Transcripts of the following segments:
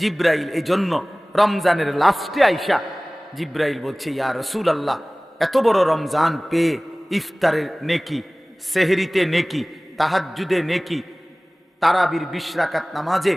জিব্রাইল এই জন্য রমজানের লাস্টে আইসা জিব্রাইল বলছে, ইয়া রসুল আল্লাহ এত বড় রমজান পেয়ে ইফতারের নেকি, সেহরিতে নেকি, তাহাজ্জুদে নেকি, তারাবির বিশ রাকাত নামাজে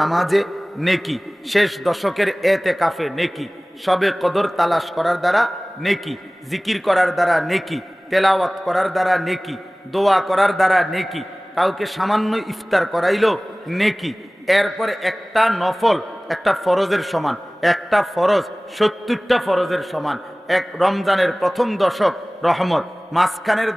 নামাজে নেকি, শেষ দশকের এতে কাফে নেকি, সবে কদর তালাশ করার দ্বারা নেকি, জিকির করার দ্বারা নেকি, তেলাওয়াত করার দ্বারা নেকি, দোয়া করার দ্বারা নেকি, কাউকে সামান্য ইফতার করাইলো নেকি এরপরে একটা নফল, একটা ফরজের সমান। একটা ফরজ, সত্তরটা ফরজের সমান। এক রমজানের প্রথম দশক, রহমত। মাঝখানের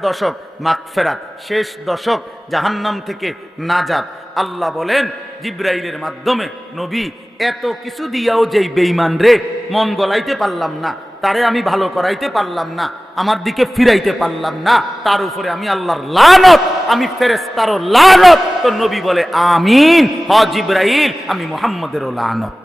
দশক, মাগফেরাত। শেষ দশক, জাহান্নাম থেকে নাজাত। আল্লাহ বলেন, জিব্রাইলের মাধ্যমে নবী, এত কিছু দিয়াও যেই বেইমান রে, মন গলাইতে পারলাম না। তারে আমি ভালো করাইতে পারলাম না, আমার দিকে ফিরাইতে পারলাম না, তার উপরে আমি আল্লাহর লানত, আমি ফেরেস্তারও লানত। তো নবী বলে, আমিন, হ জিব্রাইল, আমি মোহাম্মদেরও লানত।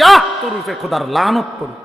যা তরুফে খোদার লানত করুক।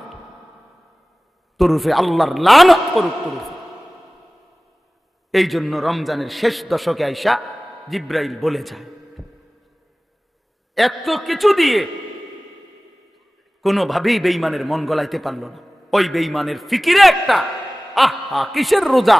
তরুফে আল্লাহর লানত করুক তরুফে এই জন্য রমজানের শেষ দশকে আইসা জিব্রাইল বলে যায়, এত কিছু দিয়ে কোনোভাবেই বেইমানের মন গলাইতে পারল না। ওই বেইমানের ফিকিরে একটা, আহা, কিসের রোজা?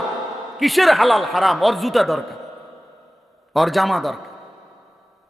কিসের হালাল হারাম? ওর জুতা দরকার, ওর জামা দরকার।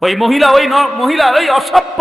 ওই মহিলা ওই মহিলা, ওই অসভ্য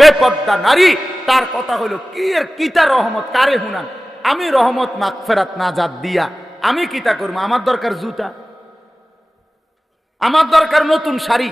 বেপদ্দা নারী, তার কথা হলো, কি এর কিতা রহমত? কারে হুনান? আমি রহমত মাগফেরাত না জাত দিয়া, আমি কিতা করব? আমার দরকার জুতা। আমার দরকার নতুন শাড়ি,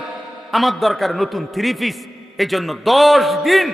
আমার দরকার নতুন থ্রি পিস এই জন্য দশ দিন,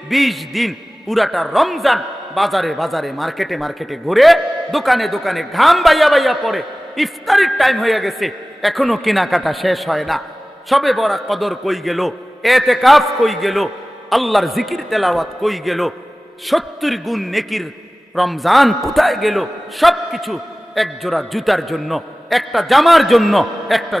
বিশ দিন পুরাটা রমজান বাজারে বাজারে, মার্কেটে মার্কেটে ঘুরে দোকানে দোকানে ঘাম বাইয়া বাইয়া পড়ে। ইফতারির টাইম হয়ে গেছে, এখনও কেনাকাটা শেষ হয় না। সবে বড় কদর কই গেল এতে কাফ কই গেল, আল্লাহর জিকির তেলাওয়াত কই গেল, সত্তর গুণ নেকির রমজান কোথায় গেল? সবকিছু এক জোড়া জুতার জন্য, একটা জামার জন্য, একটা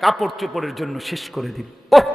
কাপড় চোপড়ের জন্য শেষ করে দিল। ওহ!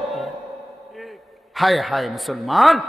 হায় হায় মুসলমান!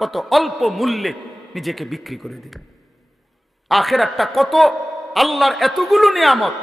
কত অল্প মূল্যে নিজেকে বিক্রি করে দিল। আখের একটা কত? আল্লাহর এতগুলো নিয়ামত,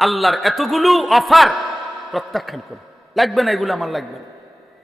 আল্লাহর এতগুলো অফার প্রত্যাখ্যান করে লাগবে না এগুলো আমার লাগবে না।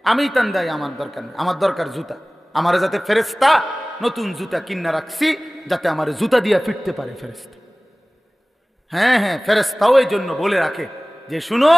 আমি তান দেয়, আমার দরকার নেই। আমার দরকার জুতা। আমার যাতে ফেরেস্তা নতুন জুতা কিনা রাখছি, যাতে আমার জুতা দিয়া ফিরতে পারে ফেরেস্তা হ্যাঁ হ্যাঁ ফেরেস্তাও এই জন্য বলে রাখে যে, শুনো,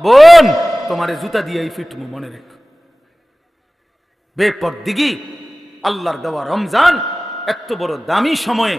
বোন, তোমার জুতা দিয়েই ফিটমু মনে রেখো। বেপর দিঘি, আল্লাহর দেওয়া রমজান এত বড় দামি সময়ে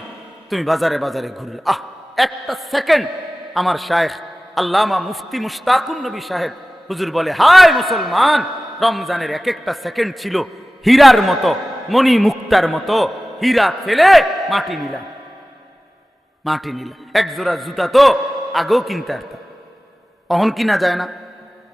তুমি বাজারে বাজারে ঘুরলে। আহ, একটা সেকেন্ড, আমার শায়েখ আল্লামা মুফতি মুশতাকুন নবী সাহেব, হুজুর বলে হাই মুসলমান, রমজানের এক একটা সেকেন্ড ছিল হীরার মতো, মণি মুক্তার মতো, হীরা ফেলে মাটি নিলাম। মাটি নিলাম। এক জোড়া জুতা তো আগেও কিনতে পারতাম অহন কিনা যায় না।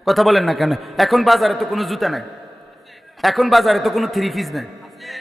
কথা বলেন না কেন? এখন বাজারে তো কোনো জুতা নাই। এখন বাজারে তো কোনো থ্রি পিস নাই।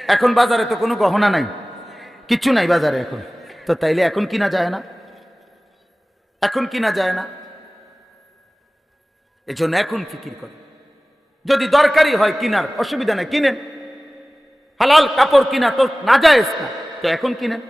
এখন বাজারে তো কোনো গহনা নাই। কিচ্ছু নাই বাজারে এখন। তো তাইলে এখন কিনা যায় না? এখন কিনা যায় না? এজন্য এখন ফিকির করে। যদি দরকারি হয় কিনার, অসুবিধা নাই, কিনেন। হালাল কাপড় কিনা তো না যায় না, তো এখন কিনেন।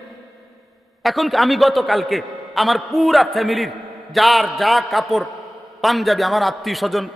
এখন আমি গতকালকে আমার পুরা ফ্যামিলির যার যা কাপড়, পাঞ্জাবি, আমার আত্মীয় স্বজন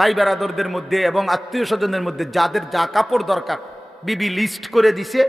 ভাই বেড়াদরদের মধ্যে এবং আত্মীয় স্বজনের মধ্যে যাদের যা কাপড় দরকার, বিবি লিস্ট করে দিছে,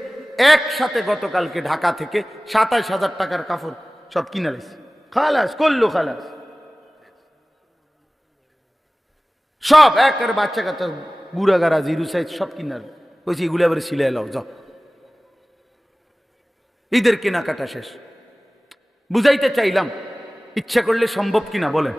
একসাথে গতকালকে ঢাকা থেকে সাতাইশ হাজার টাকার কাপড় সব কিনে লাইছে। খালাস, করল খালাস। সব একের বাচ্চা কাচ্চা, গুড়া গাড়া, জিরু সাইজ সব কিনার বলছি এগুলো এবারে সিলাই লাও, যাও। ঈদের কেনাকাটা শেষ। বুঝাইতে চাইলাম, ইচ্ছে করলে সম্ভব কিনা বলেন?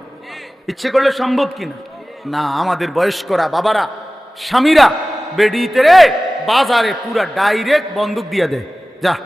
ইচ্ছে করলে সম্ভব কিনা? না, আমাদের বয়স্করা, বাবারা, স্বামীরা বেডিতে রে বাজারে পুরা ডাইরেক্ট বন্দুক দিয়ে দেয়। যা,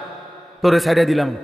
তোরে সাইডে দিলাম।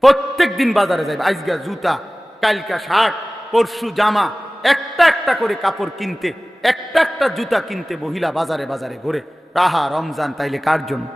প্রত্যেক দিন বাজারে যাই আজগা জুতা, কালকা শার্ট, পরশু জামা, একটা একটা করে কাপড় কিনতে, একটা একটা জুতা কিনতে মহিলা বাজারে বাজারে ঘুরে। রাহা, রমজান, তাইলে কার জন্য?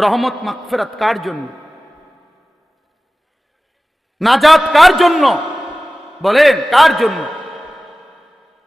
রহমত মাকফেরাত কার জন্য? নাজাত কার জন্য? বলেন, কার জন্য?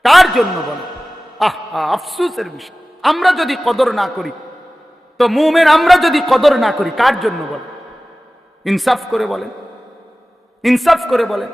কার জন্য বলেন আহ, আফসুসের বিষয়। আমরা যদি কদর না করি, তো মুমের আমরা যদি কদর না করি, কার জন্য বলেন ইনসাফ করে বলেন। ইনসাফ করে বলেন।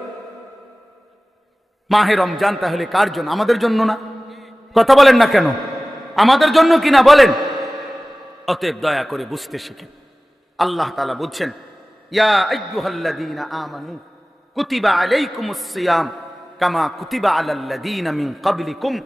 মাহে রমজান তাহলে কার জন্য? আমাদের জন্য না। কথা বলেন না কেন? আমাদের জন্য কিনা বলেন? অতএব দয়া করে বুঝতে শিখেন। আল্লাহ তালা বলছেন, ইয়া আইয়ুহাল্লাযীনা আমানু, কুতিবা আলাইকুমুস সিয়াম। কামা কুতিবা আলাল্লাযীনা মিন ক্বাবলিকুম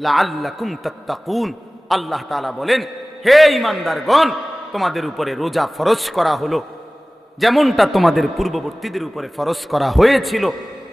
লাআল্লাকুম তাত্তাকুন। আল্লাহ তাআলা বলেন, হে ঈমানদারগণ, তোমাদের উপরে রোজা ফরজ করা হলো। যেমনটা তোমাদের পূর্ববর্তীদের উপরে ফরজ করা হয়েছিল।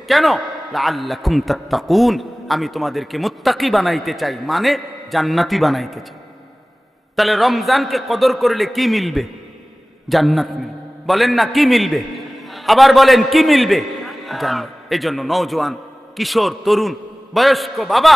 কেন? লাআল্লাকুম তাত্তাকুন। আমি তোমাদেরকে মুত্তাকি বানাইতে চাই। মানে জান্নাতি বানাইতে চাই। তাহলে রমজানকে কদর করলে কি মিলবে? জান্নাত বলেন না, কি মিলবে? আবার বলেন, কি মিলবে? জান্নাত। এই জন্য নৌজওয়ান কিশোর, তরুণ, বয়স্ক বাবা,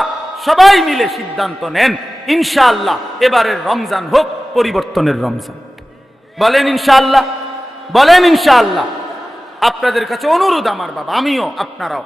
সবাই মিলে সিদ্ধান্ত নেন, ইনশাআল্লাহ এবারের রমজান হোক, পরিবর্তনের রমজান। বলেন ইনশাআল্লাহ বলেন ইনশাআল্লাহ, আপনাদের কাছে অনুরোধ আমার বাবা, আমিও, আপনারাও,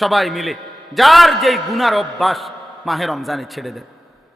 সবাই মিলে, যার যেই গুনার অভ্যাস মাহে রমজানে ছেড়ে দেন।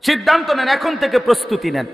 সিদ্ধান্ত নেন, এখন থেকে প্রস্তুতি নেন,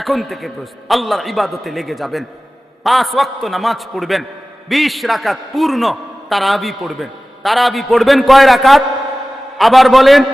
এখন থেকে আল্লাহর ইবাদতে লেগে যাবেন, পাঁচ ওয়াক্ত নামাজ পড়বেন, বিশ রাকাত পূর্ণ তারাবি পড়বেন তারাবি পড়বেন কয় রাকাত? আবার বলেন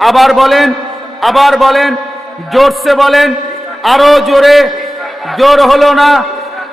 আবার বলেন আবার বলেন, জোরসে বলেন, আরও জোরে, জোর হলো না,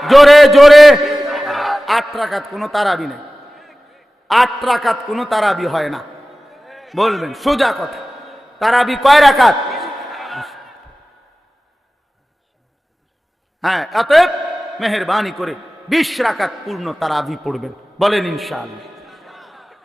জোরে জোরে। আট রাকাত কোনো তারাবি নেই। আট রাকাত কোনো তারাবি হয় না। বলবেন, সোজা কথা। তারাবি কয় রাকাত? হ্যাঁ অতএব মেহরবানি করে বিশ রাকাত পূর্ণ তারাবি পড়বেন। বলেন ইনশাআল্লাহ।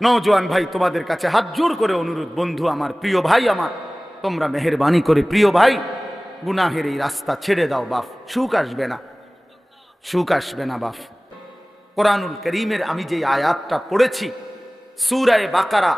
নৌজওয়ান ভাই, তোমাদের কাছে হাত জোর করে অনুরোধ, বন্ধু আমার, প্রিয় ভাই আমার, তোমরা মেহরবানি করে, প্রিয় ভাই, গুনাহের এই রাস্তা ছেড়ে দাও বাপ সুখ আসবে না, সুখ আসবে না বাপ কোরআনুল করিমের আমি যে আয়াতটা পড়েছি, সুরায় বাকারা,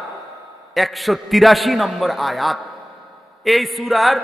একশো তিরাশি নম্বর আয়াত, এই সুরার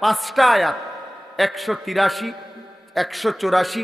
পাঁচটা আয়াত, একশো তিরাশি, একশো চৌরাশি,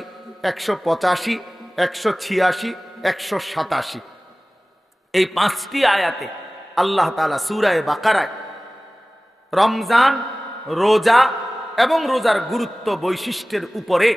একশো পঁচাশি, একশো ছিয়াশি, একশো সাতাশি। এই পাঁচটি আয়াতে আল্লাহ তালা সুরায় বাকারায় রমজান, রোজা এবং রোজার গুরুত্ব বৈশিষ্ট্যের উপরে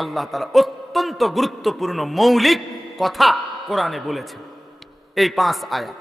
আল্লাহ তালা অত্যন্ত গুরুত্বপূর্ণ মৌলিক কথা কোরআনে বলেছেন। এই পাঁচ আয়াত,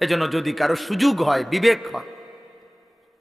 এজন্য যদি কারও সুযোগ হয়, বিবেক হয়,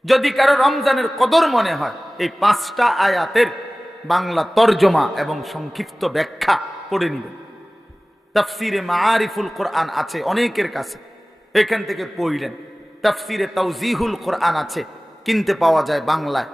যদি কারও রমজানের কদর মনে হয়, এই পাঁচটা আয়াতের বাংলা তর্জমা এবং সংক্ষিপ্ত ব্যাখ্যা পড়ে নেবেন। তাফসিরে মারিফুল কোরআন আছে, অনেকের কাছে। এখান থেকে পড়লেন। তাফসিরে তাউজিহুল কোরআন আছে, কিনতে পাওয়া যায় বাংলায়।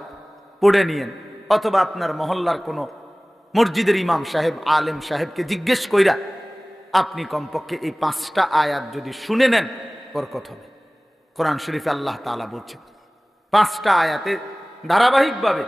পড়ে নিয়েন। অথবা আপনার মহল্লার কোনো মসজিদের ইমাম সাহেব, আলেম সাহেবকে জিজ্ঞেস কইরা আপনি কমপক্ষে এই পাঁচটা আয়াত যদি শুনে নেন, বরকত হবে। কোরআন শরীফে আল্লাহ তাআলা বলছেন, পাঁচটা আয়াতে ধারাবাহিকভাবে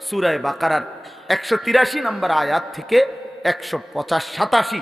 সুরায় বাকারার একশো তিরাশি নম্বর আয়াত থেকে একশো পঁচাশ সাতাশি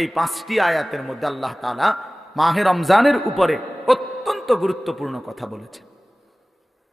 এই পাঁচটি আয়াতের মধ্যে আল্লাহ তালা মাহে রমজানের উপরে অত্যন্ত গুরুত্বপূর্ণ কথা বলেছেন।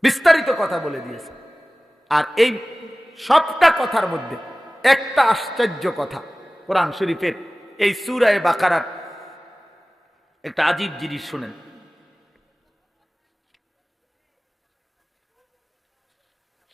বিস্তারিত কথা বলে দিয়েছে আর এই সবটা কথার মধ্যে একটা আশ্চর্য কথা কোরআন শরীফের এই সুরায় বাকারার একটা আজীব জিনিস শুনেন।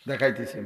দেখাইতেছি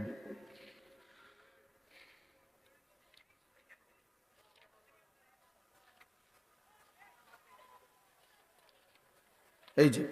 এই যে,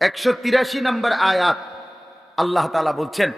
একশো তিরাশি নম্বর আয়াত আল্লাহ তালা বলছেন,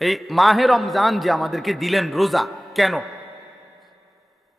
এই মাহে রমজান যে আমাদেরকে দিলেন রোজা, কেন?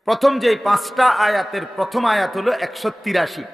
প্রথম যে পাঁচটা আয়াতের প্রথম আয়াত হলো একশো তিরাশি।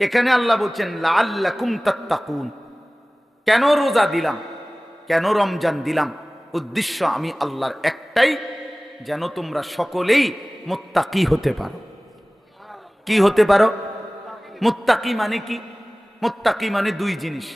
এখানে আল্লাহ বলছেন লাল্লাকুম তাত্তাকুন। কেন রোজা দিলাম? কেন রমজান দিলাম? উদ্দেশ্য আমি আল্লাহর একটাই, যেন তোমরা সকলেই মুত্তাকি হতে পারো। কি হতে পারো? মুত্তাকি মানে কি? মুত্তাকি মানে দুই জিনিস।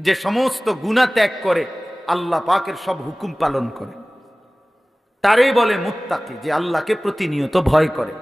যে সমস্ত গুণা ত্যাগ করে, আল্লাহ পাকের সব হুকুম পালন করে। তারই বলে মুত্তাকি, যে আল্লাহকে প্রতিনিয়ত ভয় করে।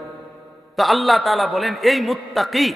তো আল্লাহ তালা বলেন, এই মুত্তাকি,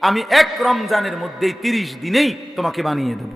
আমি এক রমজানের মধ্যেই তিরিশ দিনেই তোমাকে বানিয়ে দেব।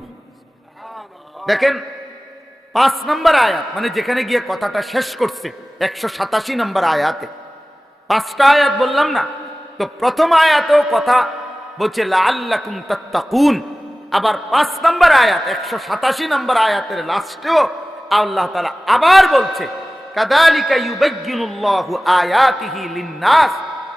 দেখেন, পাঁচ নম্বর আয়াত মানে যেখানে গিয়ে কথাটা শেষ করছে, একশো সাতাশি নম্বর আয়াতে। পাঁচটা আয়াত বললাম না, তো প্রথম আয়াতেও কথা বলছে লাল্লাকুম তাত্তাকুন। আবার পাঁচ নম্বর আয়াত, একশো সাতাশি নম্বর আয়াতের লাস্টেও আল্লাহ তালা আবার বলছে, কাদালিকা ইউবাইয়িনুল্লাহু আয়াতিহি লিন্নাস।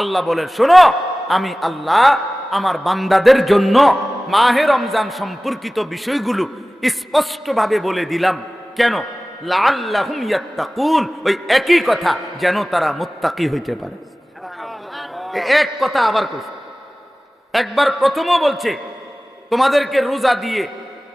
আল্লাহ বলেন শোনো, আমি আল্লাহ আমার বান্দাদের জন্য মাহে রমজান সম্পর্কিত বিষয়গুলো স্পষ্টভাবে বলে দিলাম। কেন? লাল্লাহুম ইয়াত্তাকুন। ওই একই কথা, যেন তারা মুত্তাকি হইতে পারে। এক কথা আবার কইছে। একবার প্রথমও বলছে, তোমাদেরকে রোজা দিয়ে,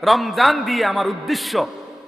রমজান দিয়ে আমার উদ্দেশ্য,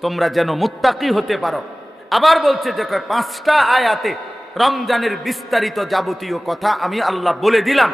তোমরা যেন মুত্তাকি হতে পারো। আবার বলছে যে পাঁচটা আয়াতে রমজানের বিস্তারিত যাবতীয় কথা আমি আল্লাহ বলে দিলাম।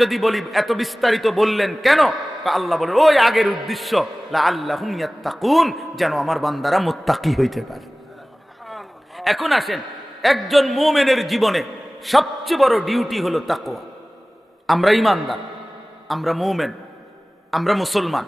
যদি বলি, এত বিস্তারিত বললেন কেন? আল্লাহ বলে, ওই আগের উদ্দেশ্য আল্লাহ তাকুন যেন আমার বান্দারা মুত্তাকি হইতে পারে। এখন আসেন, একজন মোমেনের জীবনে সবচেয়ে বড় ডিউটি হলো তাকোয়া আমরা ইমানদার আমরা মৌমেন, আমরা মুসলমান।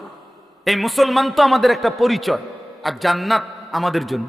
এই মুসলমান তো আমাদের একটা পরিচয়, আর জান্নাত আমাদের জন্য।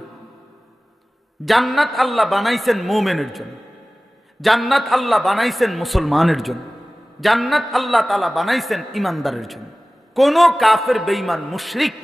জান্নাত আল্লাহ বানাইছেন মৌমেনের জন্য। জান্নাত আল্লাহ বানাইছেন মুসলমানের জন্য। জান্নাত আল্লাহ তালা বানাইছেন ইমানদারের জন্য। কোন কাফের, বেঈমান, মুশরিক,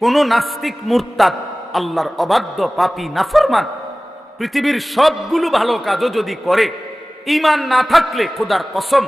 কোন নাস্তিক, মুরতাদ, আল্লাহর অবাধ্য পাপি, নাফরমান, পৃথিবীর সবগুলো ভালো কাজও যদি করে ইমান না থাকলে খোদার কসম,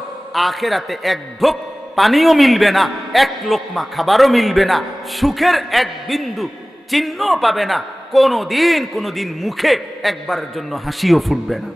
আখেরাতে এক ঢোক পানিও মিলবে না, এক লোকমা খাবারও মিলবে না, সুখের এক বিন্দু চিহ্নও পাবে না কোনো দিন কোনো দিন মুখে একবারের জন্য হাসিও ফুটবে না।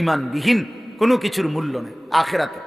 ইমানবিহীন কোনো কিছুর মূল্য নেই, আখেরাতে।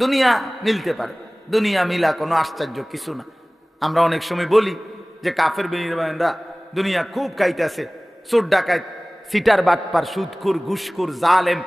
দুনিয়া মিলতে পারে, দুনিয়া মিলা কোনো আশ্চর্য কিছু না। আমরা অনেক সময় বলি যে কাফের বেনিরা দুনিয়া খুব খাইতেছে, চোর ডাকায় সিটার বাটপার, সুদখুর, ঘুষখুর, জালেম,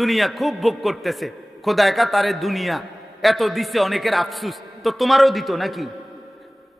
দুনিয়া খুব ভোগ করতেছে খোদা একা তারে দুনিয়া এত দিছে অনেকের আফসুস। তো তোমারও দিত নাকি?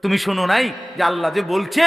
তুমি শোনো নাই যে আল্লাহ যে বলছে,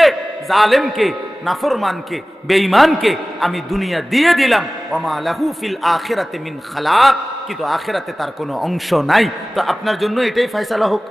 জালেমকে, নাফরমানকে, বেঈমানকে আমি দুনিয়া দিয়ে দিলাম। ওমা লাহু ফিল আখিরাতে মিন খালাক। কিন্তু আখিরাতে তার কোনো অংশ নাই। তো আপনার জন্য এটাই ফয়সালা হোক।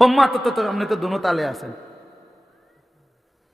হোম্মা তো তো আপনি তো দোনো তালে আছেন।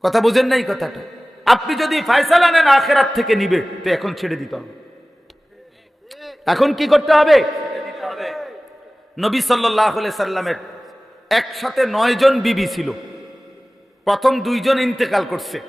কথা বুঝেন নাই কথাটা। আপনি যদি ফয়সালা নেন আখেরাত থেকে নিবে, তো এখন ছেড়ে দিতে হবে। এখন কি করতে হবে? নবী সাল্লাহ সাল্লামের একসাথে নয় জন বিবি ছিল। প্রথম দুইজন ইন্তেকাল করছে।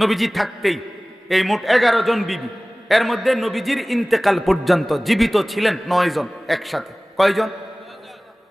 নবীজি থাকতেই এই মোট এগারো জন বিবি। এর মধ্যে নবীজির ইন্তেকাল পর্যন্ত জীবিত ছিলেন নয় জন একসাথে। কয়জন?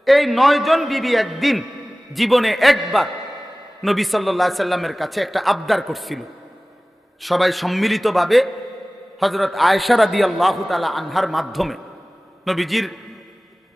এই নয় জন বিবি একদিন জীবনে একবার নবী সাল্লাহ সাল্লামের কাছে একটা আবদার করছিল। সবাই সম্মিলিতভাবে হজরত আয়সারা দিয়ে আল্লাহ তালা আনহার মাধ্যমে নবীজির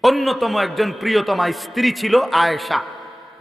অন্যতম একজন প্রিয়তমা স্ত্রী ছিল আয়েশা।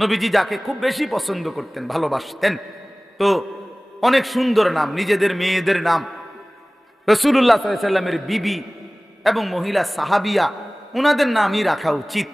নবীজি যাকে খুব বেশি পছন্দ করতেন, ভালোবাসতেন। তো অনেক সুন্দর নাম, নিজেদের মেয়েদের নাম। রসুল্লাহ সাল্লামের বিবি এবং মহিলা সাহাবিয়া ওনাদের নামই রাখা উচিত।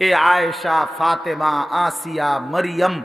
এ আয়েশা, ফাতেমা, আসিয়া, মরিয়ম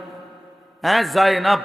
হ্যাঁ জয়নব,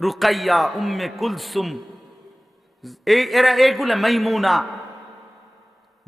রুকাইয়া, উম্মে কুলসুম এই এরা এগুলো মাইমুনা,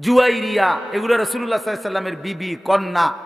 জুয়াইরিয়া, এগুলো রসুল্লাহ সাল্লামের বিবি, কন্যা,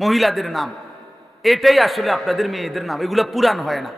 মহিলাদের নাম। এটাই আসলে আপনাদের মেয়েদের নাম। এগুলো পুরান হয় না।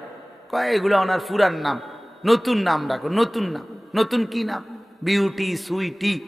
কয়, এগুলো ওনার পুরান নাম। নতুন নাম রাখো নতুন নাম। নতুন কি নাম? বিউটি, সুইটি,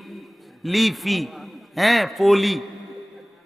লিফি হ্যাঁ পলি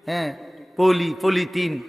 হ্যাঁ পলি, পলিথিন।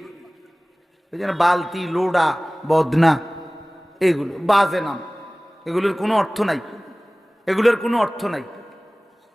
ওই যেন বালতি, লোডা, বদনা, এগুলো বাজে নাম। এগুলোর কোনো অর্থ নাই। এগুলোর কোনো অর্থ নাই।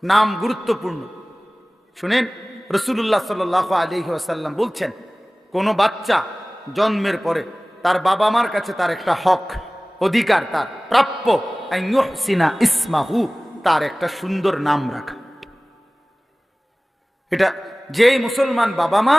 নাম গুরুত্বপূর্ণ। শুনেন রসুল্লাহ সাল আলহি আসাল্লাম বলছেন, কোনো বাচ্চা জন্মের পরে তার বাবা মার কাছে তার একটা হক, অধিকার তার, প্রাপ্য সিনা ইসমাহু, তার একটা সুন্দর নাম রাখা। এটা যেই মুসলমান বাবা মা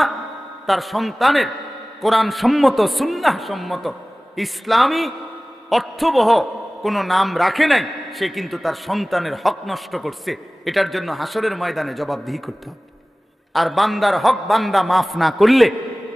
তার সন্তানের কোরআন সম্মত, সুন্নাহ সম্মত, ইসলামী অর্থবহ কোনো নাম রাখে নাই সে কিন্তু তার সন্তানের হক নষ্ট করছে। এটার জন্য হাসরের ময়দানে জবাবদিহি করতে হবে। আর বান্দার হক বান্দা মাফ না করলে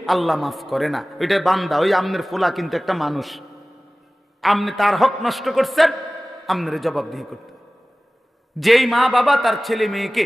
আল্লাহ মাফ করে না। ওইটা বান্দা, ওই আমনের ফোলা কিন্তু একটা মানুষ। আপনি তার হক নষ্ট করছেন আপনার জবাবদিহি করতে যেই মা বাবা তার ছেলে মেয়েকে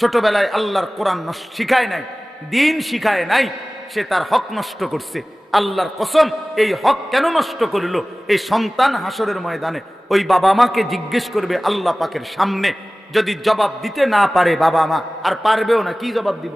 ছোটবেলায় আল্লাহর কোরআন শিখায় নাই, দিন শিখায় নাই, সে তার হক নষ্ট করছে। আল্লাহর কসম, এই হক কেন নষ্ট করল? এই সন্তান হাসরের ময়দানে ওই বাবা মাকে জিজ্ঞেস করবে আল্লাহ পাকের সামনে। যদি জবাব দিতে না পারে বাবা মা, আর পারবেও না, কি জবাব দিব?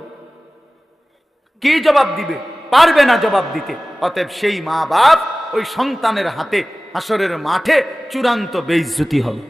কি জবাব দিবে? পারবে না জবাব দিতে। অতএব সেই মা বাপ ওই সন্তানের হাতে হাসরের মাঠে চূড়ান্ত বেইজ্জতি হবে।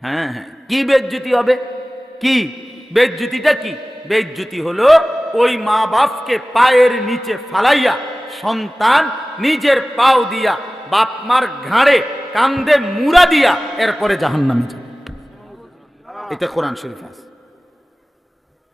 হ্যাঁ হ্যাঁ। কি বেজ্জুতি হবে? কি? বেজ্জুতিটা কি? বেজ্জুতি হলো ওই মা বাপকে পায়ের নিচে ফালাইয়া সন্তান নিজের পাও দিয়া বাপ মার ঘাড়ে কান্দে মুড়া দিয়া এরপরে জাহান্নামে যাবে। এটা কোরআন শরীফ আছে।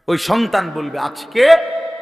ওই সন্তান বলবে, আজকে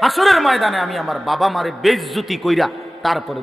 হাসরের ময়দানে আমি আমার বাবা মারে বেজ্জুতি কইরা তারপরে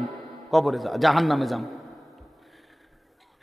কবরে যা জাহান নামে যাম।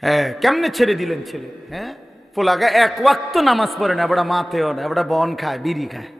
হ্যাঁ কেমনে ছেড়ে দিলেন ছেলে? হ্যাঁ? পোলাগা এক ওয়াক্ত নামাজ পড়ে না এবার মাতেও না এবার বন খায়, বিড়ি খায়।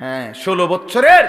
হ্যাঁ ষোলো বছরের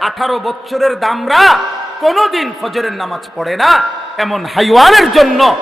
আঠারো বছরের দামরা কোনোদিন ফজরের নামাজ পড়ে না। এমন হাইওয়ানের জন্য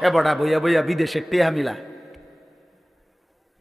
এবড়া বইয়া বইয়া বিদেশে টেহা মিলায়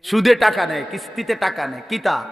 সুদে টাকা নেয়, কিস্তিতে টাকা নেয়, কিতা?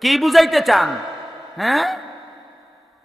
কি বুঝাইতে চান? হ্যাঁ?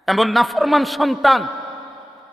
এমন নাফরমান সন্তান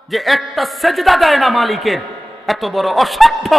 যে একটা সেজদা দেয় না মালিকের। এত বড় অসভ্য,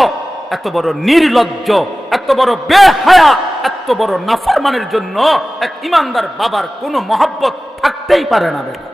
এত বড় নির্লজ্জ, এত বড় বেহায়া। এত বড় নাফরমানের জন্য এক ইমানদার বাবার কোনো মহব্বত থাকতেই পারে না বেটা।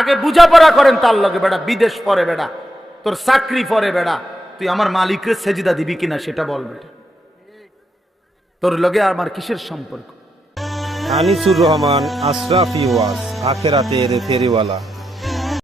আগে বুঝাপড়া করেন তার লগে, বেটা, বিদেশ পরে, বেটা। তোর চাকরি পরে, বেটা। তুই আমার মালিকের সেজিদা দিবি কিনা সেটা বল, বেটা। তোর লগে আমার কিসের সম্পর্ক? আনিসুর রহমান, আশরাফি ওয়াজ, আখেরাতের ফেরিওয়ালা।